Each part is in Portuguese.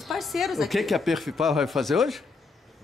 somos parceiros O aqui. que, que a Perfipar vai fazer hoje?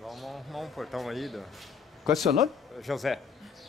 Vamos arrumar um portão aí, do... Qual é o seu nome? José.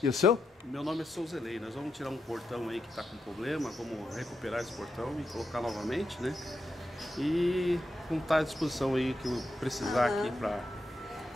E o seu? Meu nome é Souzelei. Nós vamos tirar um portão aí que está com problema, vamos recuperar esse portão e colocar novamente, né? E vamos estar à disposição aí que eu precisar aqui para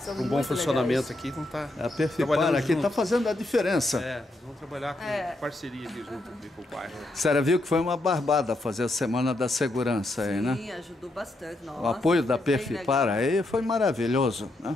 um bom funcionamento legais. aqui. Vamos estar A Perfipar trabalhando aqui está fazendo a diferença. É, vamos trabalhar com É. parceria aqui junto com o bairro. A senhora viu que foi uma barbada fazer a Semana da Segurança aí, né? Sim, ajudou bastante. Nossa, O apoio da Perfipar aí foi maravilhoso, né?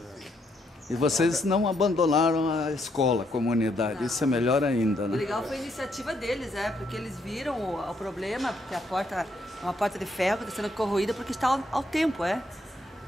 E vocês não abandonaram a escola, a comunidade, isso é melhor ainda, O né? legal foi a iniciativa deles, é, porque eles viram o, o problema, porque a porta é uma porta de ferro que está sendo corroída porque está ao, ao tempo, é.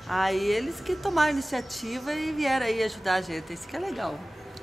Aí eles que tomaram a iniciativa e vieram aí ajudar a gente. Isso que é legal.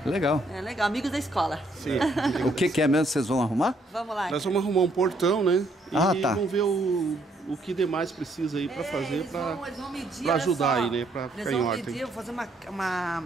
Legal. É legal. Amigos da escola. Sim. O que, que é mesmo que vocês vão arrumar? Vamos lá. Nós vamos arrumar um portão, né? E Ah, tá. vamos ver o, o que demais precisa aí para fazer eles vão- para eles vão ajudar só. aí, né, pra Eles ficar em vão ordem. medir, eu vou fazer uma, uma,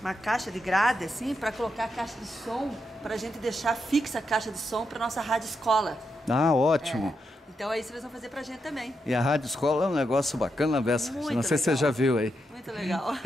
uma caixa de grade, assim, para colocar a caixa de som, para a gente deixar fixa a caixa de som para nossa rádio escola. Ah, ótimo. É isso que eles vão fazer pra gente também. E a Rádio Escola é um negócio bacana, Bessa. Muito Não sei se você legal. já viu aí. Muito legal.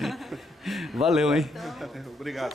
Valeu, hein? Obrigado.